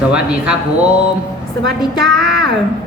สวัสดีครับผมสวัสดีจ้า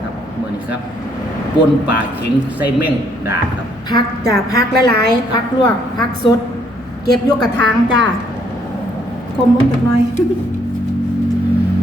ครับเมื่อนี้ครับปนป่าเข็งใส่แม่งดาครับ พักจ้าพักหลายๆพักลวก พักสด เก็บยกกระถางจ้าคมมุ้งจักหน่อย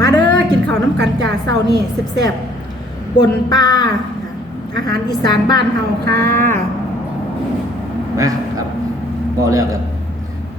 มาเด้อกินข้าวน้ำกันจ้าเศร้านี่แซ่บๆปนปลาอาหารอีสานบ้านเฮาค่ะนะครับก็แล้วครับ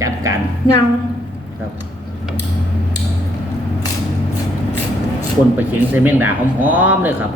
จัดการยังครับ ปนป่าเข็งใส่แม่งดาหอมๆเลยครับ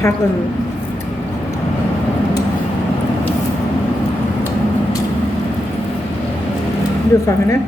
พักเออดูฝั่งนะ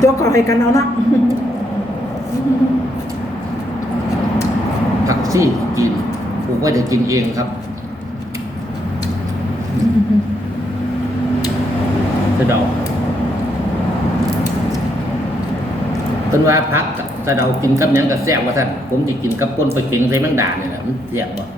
ตัวขอให้กันเอาเนาะผักซี่กินผมก็จะกินเองครับสะ เดาเป็นว่าพักกับสะเดากินกับหยังกับแซ่บว่าท่านผมจะกินกับก้นปลาเข็งใส่แม่งดาเนี่ยแหละมันแซ่บว่ะ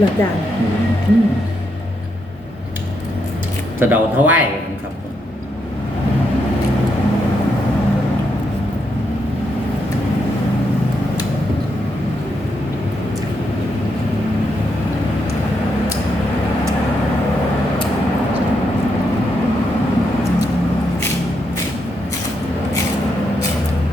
หลักจานสะเดาทวาย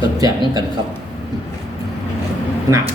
ครับตัดแจกกันครับ หนัก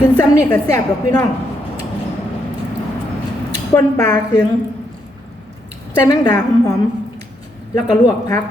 กินซ้ำนี่ยก็แซ่บหรอกพี่น้องปนปลาเคียงใจแมงดาหอมๆ แล้วก็ลวกพัก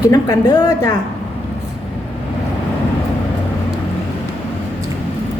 กินน้ำกันเด้อจ้า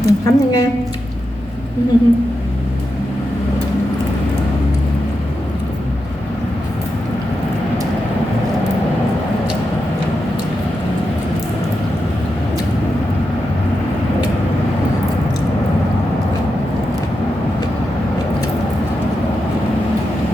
อืม ทำยังไงอื้อหือ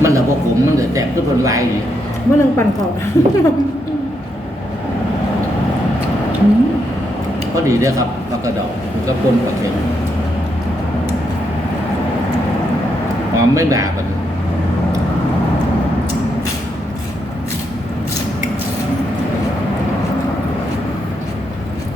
มันเหลือพวกผมมันเหลือแจกทุกคนไว้นี่เมื่อนึงปั่นเขาอืมก็ดีด้วยครับแล้วก็ดอกมัน ก็ปนกับเค็มหอมไม่ด่ากัน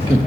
อืม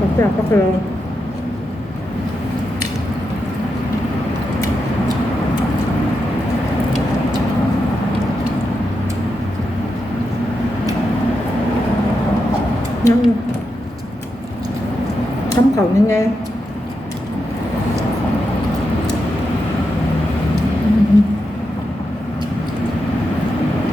ปักจากปักเรายังอยู่ทำเขายังไงอืมเห็นไหมส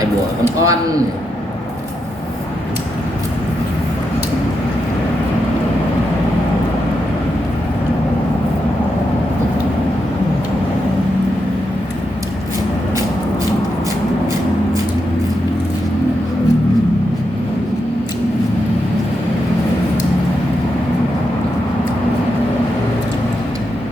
ายบัวอ่อนๆฝา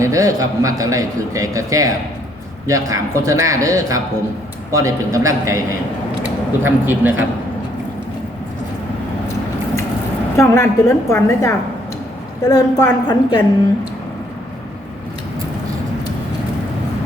นี่เด้อครับมักอะไรถือใจกระแจบอย่าขามโฆษณาเด้อครับ ผมก็ได้เป็นกำลังใจให้ผู้ทำคลิปนะครับช่องร้านเจริญก่อนนะจ๊ะเจริญก่อนขอนแก่น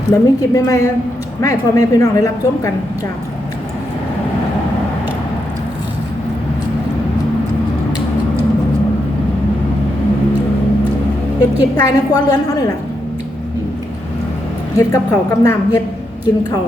แล้วมีคลิปใหม่ๆไม่พอแม่พี่น้องได้รับชมกันจ้ะ เห็ดกินตายในครัวเรือนเขานี่แหละอืมเห็ดกับเขาวกับน้ำเห็ดกินเขาว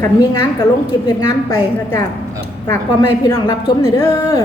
กันมีงานก็ลงคลิปเห็ดงานไปนะจ๊ะครับฝากพ่อแม่พี่น้องรับชมหน่อยเด้อ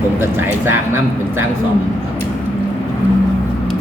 ผมก็สายสร้างน้ำเป็นสร้างสอมครับ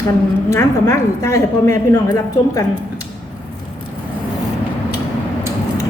กันงานกับมากอยู่ใต้ให้พ่อแม่พี่น้องได้รับชมกัน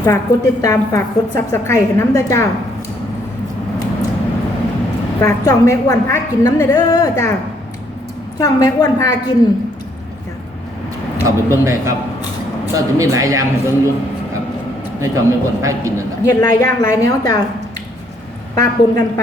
ฝากกดติดตามฝากกดซับสไครต์ให้น้ำเด้อจ้า ฝากช่องแม่อ้วนพากินน้ำเด้อจ้าช่องแม่อ้วนพากินจ้ะเข้าไปเบิ่งได้ครับ ก็จะมีหลายอย่างให้เบิ่งอยู่ครับในช่องมีคนพากินนั่นแหละเห็ดหลายอย่างหลายแนวจ้าปาปนกันไป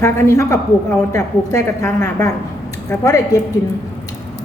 ผักอันนี้เขากับปลูกเอาแต่ปลูกใส่กระถางหน้าบ้านแต่พอได้เก็บกินอืม เ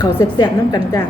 ขาเสียบๆน้ำกันจ้า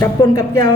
กับปนกับเจ้า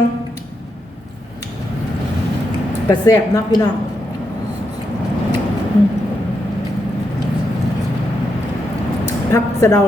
กระแสบนาะพี่น้องพักสะเดา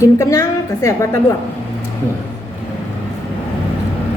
กินกำยังกระแสบว่าตะลวกอืม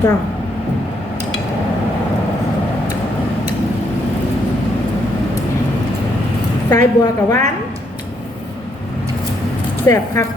จ้าสายบัวกับหวานแสบครับ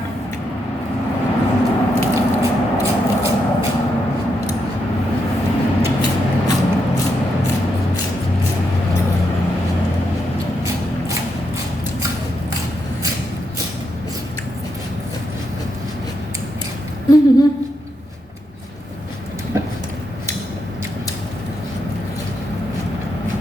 อือหือ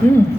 อื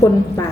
คนป่า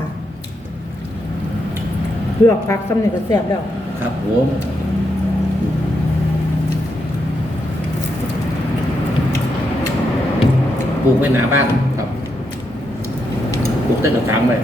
เลือกพักซ้ำเนี่ยก็แซ่บแล้ว ครับผมปลูกไว้หนาบ้านครับปลูกต้นกระถางไว้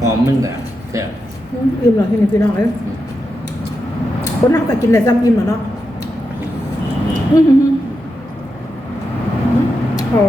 หอมมึงแบบ แซ่บอืมอิ่มเหรอที่นี่พี่น้องเอ้ยคนนั่งก็กินแต่ซ้ำอิ่มเหรอเนาะอือหือหือโอ้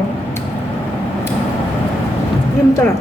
อิ่มตลอด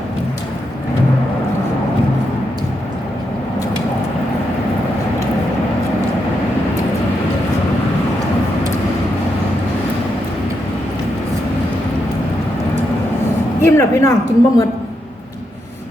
อิ่มเหรอพี่น้องกินบ่หมด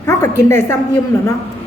เขาก็กินได้ซ้ำอิ่มเหรอเนาะอืม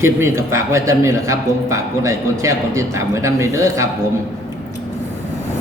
คลิปนี้ก็ฝากไว้จำนี้แหละครับ ผมฝากกดไลค์กดแชร์กดติดตามไว้ด้านในเด้อครับ ผม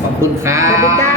ขอบคุณครัสวัสดีบ จ้า